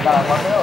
About what?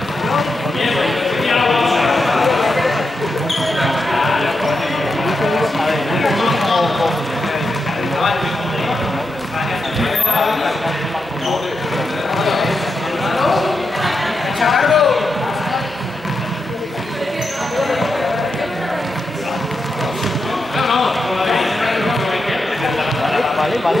Vale, vale.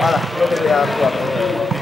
Ahora, voy a actuar. Ya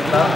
está.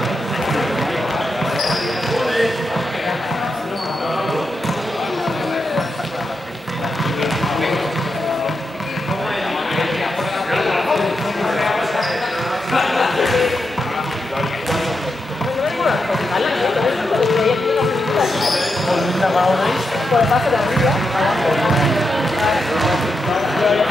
Por el paso de arriba.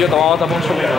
Yo tomamos también un sombrero.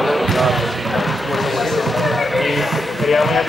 Y quería a las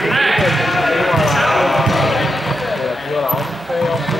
11, 11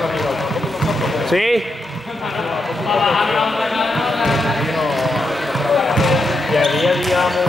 Sí. Y había, digamos,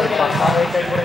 el pasaje que hay por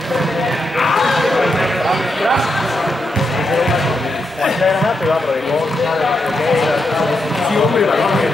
la isla de Granada, pero va, pero de Gorka, de no sé qué, Sí, hombre, la verdad que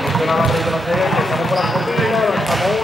funciona la red de la serie, empezamos por las cortinas, lanzamos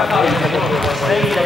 una, fuimos dos, y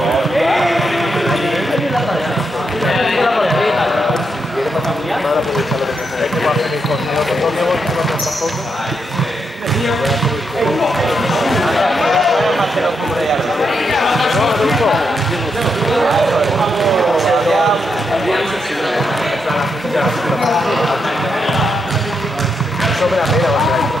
a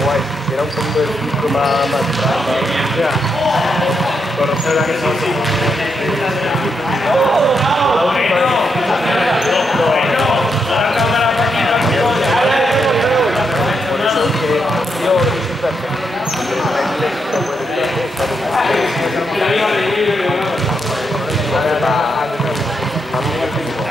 Paraguay. Era un fondo de 5,3. O sea, conocer la que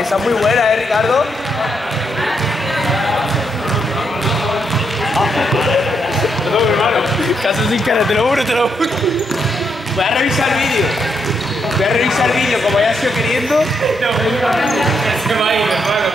Está muy buena, ¿eh, Ricardo? Casi sin cara, te lo juro, te lo juro. Voy a revisar el vídeo. Voy a revisar el vídeo como ya estoy queriendo. Se va a ir, hermano.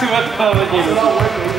Se va todo lleno.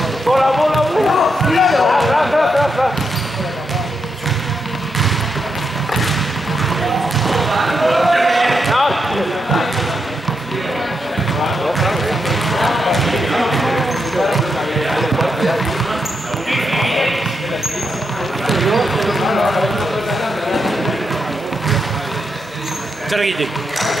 이야기지.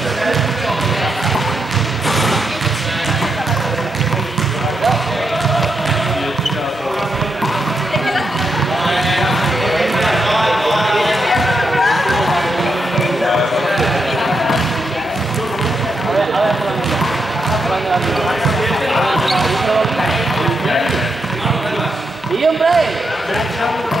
¡Y hombre!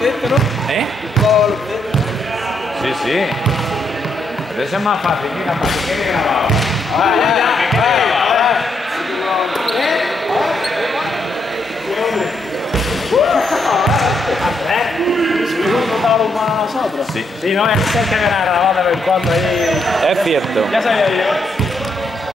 ¿Eh? Baloncesto. Sí, sí. Pero eso es más fácil, mira, para que quede grabado. Ah, ya, ya, que quede grabado. Sí. Sí, no, es que hay que ganar grabado de vez en cuando ahí. Es cierto. Ya sabía yo.